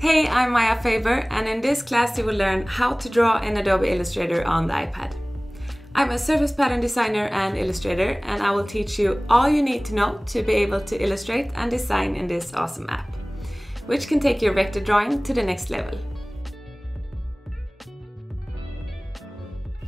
Hey, I'm Maja Faber and in this class you will learn how to draw in Adobe Illustrator on the iPad. I'm a surface pattern designer and illustrator and I will teach you all you need to know to be able to illustrate and design in this awesome app, which can take your vector drawing to the next level.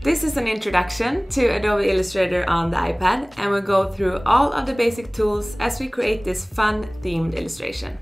This is an introduction to Adobe Illustrator on the iPad and we'll go through all of the basic tools as we create this fun themed illustration.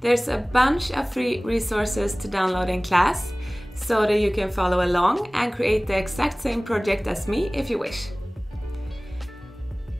There's a bunch of free resources to download in class so that you can follow along and create the exact same project as me if you wish.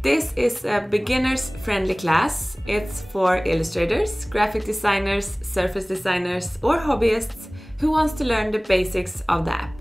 This is a beginners friendly class. It's for illustrators, graphic designers, surface designers or hobbyists who wants to learn the basics of the app.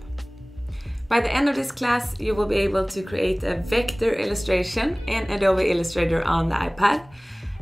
By the end of this class, you will be able to create a vector illustration in Adobe Illustrator on the iPad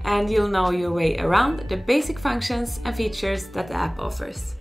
and you'll know your way around the basic functions and features that the app offers,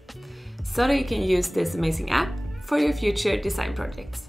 so that you can use this amazing app for your future design projects.